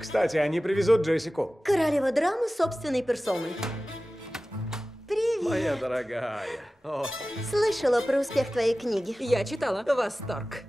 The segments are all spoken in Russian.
Кстати, они привезут Джессику. Королева драмы собственной персоной. Привет. Моя дорогая. О, Слышала про успех твоей книги. Я читала. Восторг.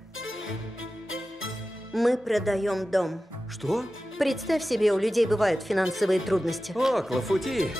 Мы продаем дом. что? Представь себе, у людей бывают финансовые трудности. О, Клафути.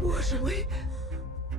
Боже мой.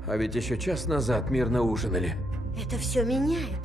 А ведь еще час назад мирно ужинали. Это все меняет.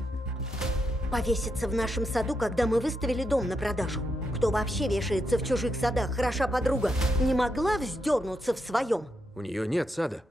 Повеситься в нашем саду, когда мы выставили дом на продажу. Кто вообще вешается в чужих садах? Хороша подруга. Не могла вздернуться в своем. У нее нет сада.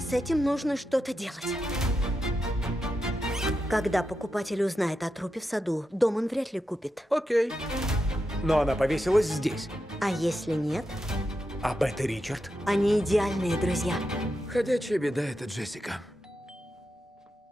С этим нужно что-то делать. Когда покупатель узнает о трупе в саду, дом он вряд ли купит. Окей. Но она повесилась здесь. А если нет, А Бет и Ричард? они идеальные друзья. Ходячая беда это Джессика.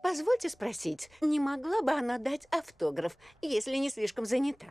Позвольте спросить, не могла бы она дать автограф, если не слишком занята?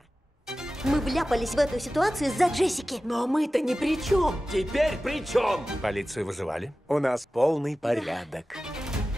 Мы вляпались в эту ситуацию из-за Джессики. Но мы-то ни при чем. Теперь при чем? Полицию вызывали? У нас полный порядок.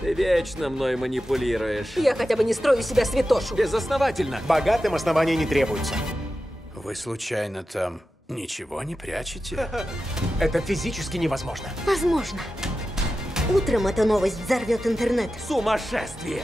Ты вечно мной манипулируешь. Я хотя бы не строю себя святошу. Безосновательно. Богатым оснований не требуется. Вы случайно там ничего не прячете? Это физически невозможно. Возможно. Утром эта новость взорвет интернет. Сумасшествие!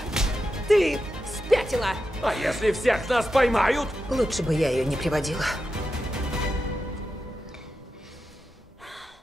Ты спятила. А если всех нас поймают? Лучше бы я ее не приводила.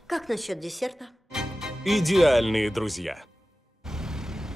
Как насчет десерта? Идеальные друзья.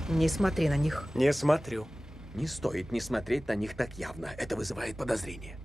Не смотри на них. Не смотрю. Не стоит не смотреть на них так явно. Это вызывает подозрение.